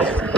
Oh.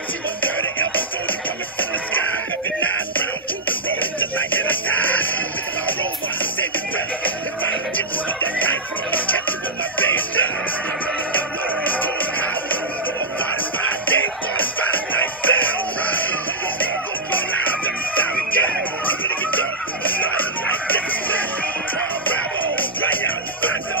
Let's go!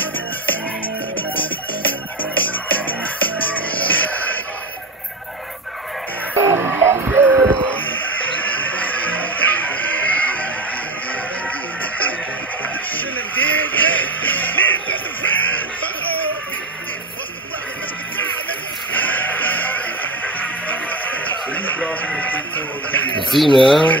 See now.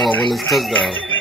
On, win this touchdown.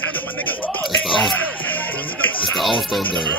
The all. It's the All Star game.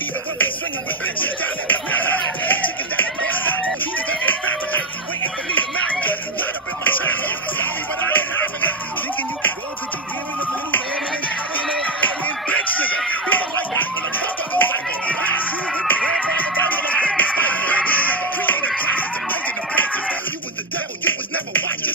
Even when we swinging with bitches down at the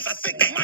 I think they